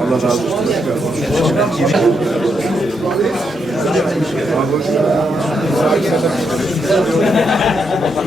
Allah razı olsun.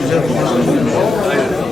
Güzel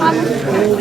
Abi.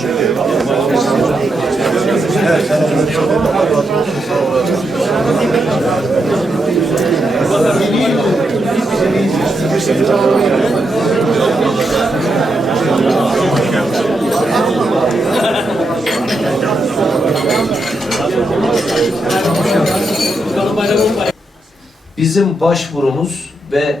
Bizim başvurumuz ve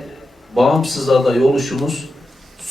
bağımsız aday oluşumuz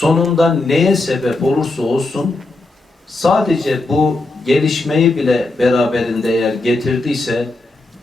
sonunda neye sebep olursa olsun sadece bu gelişmeyi bile beraberinde eğer getirdiyse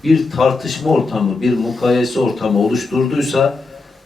bir tartışma ortamı, bir mukayese ortamı oluşturduysa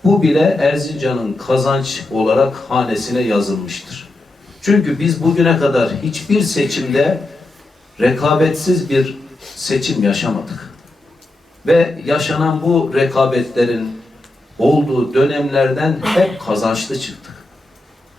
bu bile Erzincan'ın kazanç olarak hanesine yazılmıştır. Çünkü biz bugüne kadar hiçbir seçimde rekabetsiz bir seçim yaşamadık. Ve yaşanan bu rekabetlerin olduğu dönemlerden hep kazançlı çıktık.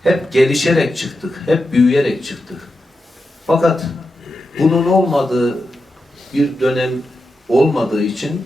Hep gelişerek çıktık, hep büyüyerek çıktık. Fakat bunun olmadığı bir dönem olmadığı için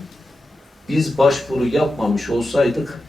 biz başvuru yapmamış olsaydık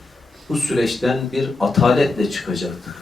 bu süreçten bir ataletle çıkacaktık.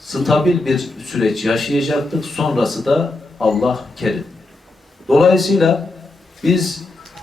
Stabil bir süreç yaşayacaktık. Sonrası da Allah kerim. Dolayısıyla biz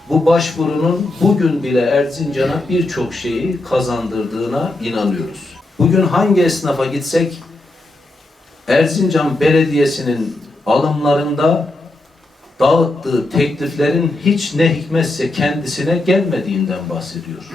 bu başvurunun bugün bile Erzincan'a birçok şeyi kazandırdığına inanıyoruz. Bugün hangi esnafa gitsek Erzincan Belediyesi'nin alımlarında dağıttığı tekliflerin hiç ne hikmetse kendisine gelmediğinden bahsediyor.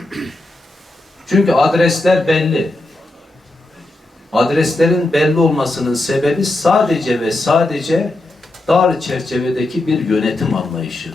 Çünkü adresler belli. Adreslerin belli olmasının sebebi sadece ve sadece dar çerçevedeki bir yönetim anlayışı.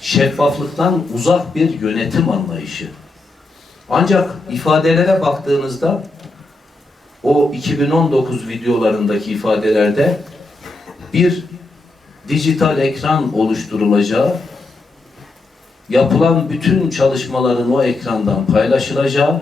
Şeffaflıktan uzak bir yönetim anlayışı. Ancak ifadelere baktığınızda o 2019 videolarındaki ifadelerde bir dijital ekran oluşturulacağı, yapılan bütün çalışmaların o ekrandan paylaşılacağı,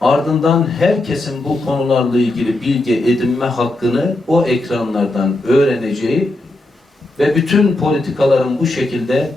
ardından herkesin bu konularla ilgili bilgi edinme hakkını o ekranlardan öğreneceği ve bütün politikaların bu şekilde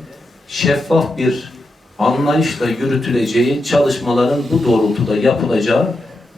şeffaf bir anlayışla yürütüleceği, çalışmaların bu doğrultuda yapılacağı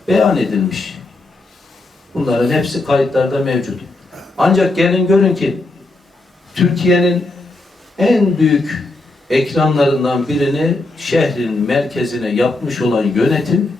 beyan edilmiş. Bunların hepsi kayıtlarda mevcut. Ancak gelin görün ki Türkiye'nin en büyük ekranlarından birini şehrin merkezine yapmış olan yönetim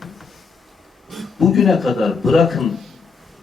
bugüne kadar bırakın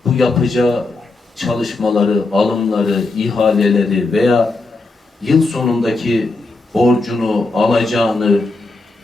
bu yapacağı çalışmaları, alımları, ihaleleri veya yıl sonundaki borcunu, alacağını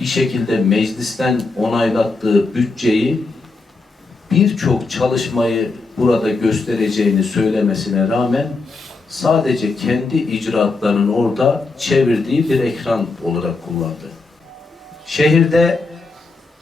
bir şekilde meclisten onaylattığı bütçeyi birçok çalışmayı burada göstereceğini söylemesine rağmen sadece kendi icraatlarının orada çevirdiği bir ekran olarak kullandı. Şehirde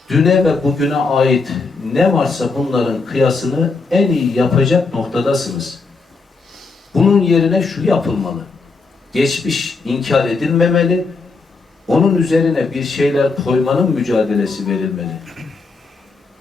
düne ve bugüne ait ne varsa bunların kıyasını en iyi yapacak noktadasınız. Bunun yerine şu yapılmalı. Geçmiş inkar edilmemeli. Onun üzerine bir şeyler koymanın mücadelesi verilmeli.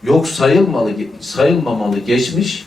Yok sayılmalı, sayılmamalı geçmiş.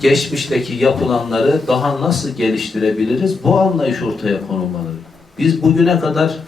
Geçmişteki yapılanları daha nasıl geliştirebiliriz? Bu anlayış ortaya konulmalı. Biz bugüne kadar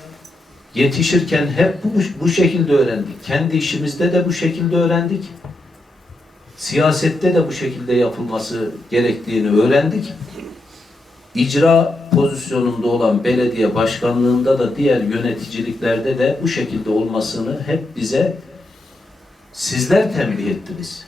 yetişirken hep bu, bu şekilde öğrendik. Kendi işimizde de bu şekilde öğrendik. Siyasette de bu şekilde yapılması gerektiğini öğrendik. İcra pozisyonunda olan belediye başkanlığında da diğer yöneticiliklerde de bu şekilde olmasını hep bize sizler tembih ettiniz.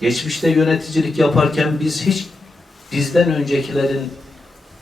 Geçmişte yöneticilik yaparken biz hiç bizden öncekilerin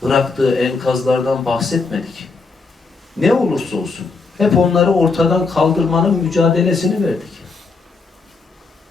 bıraktığı enkazlardan bahsetmedik. Ne olursa olsun hep onları ortadan kaldırmanın mücadelesini verdik.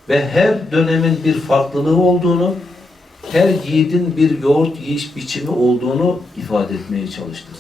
Ve her dönemin bir farklılığı olduğunu, her yiğidin bir yoğurt yiyiş biçimi olduğunu ifade etmeye çalıştık.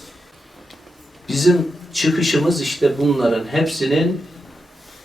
Bizim çıkışımız işte bunların hepsinin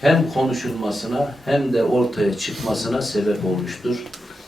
hem konuşulmasına hem de ortaya çıkmasına sebep olmuştur.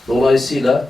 Dolayısıyla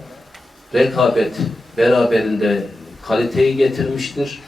rekabet beraberinde kaliteyi getirmiştir.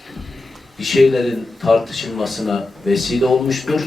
Bir şeylerin tartışılmasına vesile olmuştur.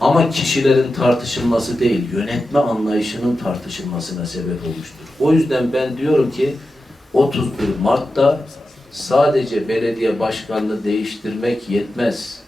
Ama kişilerin tartışılması değil, yönetme anlayışının tartışılmasına sebep olmuştur. O yüzden ben diyorum ki 31 Mart'ta sadece belediye başkanını değiştirmek yetmez.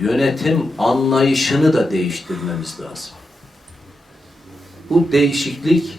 Yönetim anlayışını da değiştirmemiz lazım. Bu değişiklik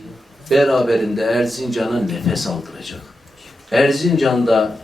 beraberinde Erzincan'a nefes aldıracak. Erzincan'da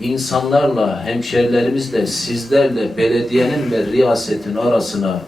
insanlarla, hemşerilerimizle, sizlerle belediyenin ve riyasetin arasına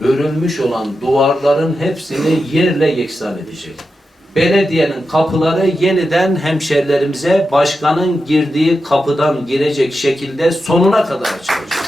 örülmüş olan duvarların hepsini yerle yeksan edecek. Belediyenin kapıları yeniden hemşerilerimize başkanın girdiği kapıdan girecek şekilde sonuna kadar açılacak.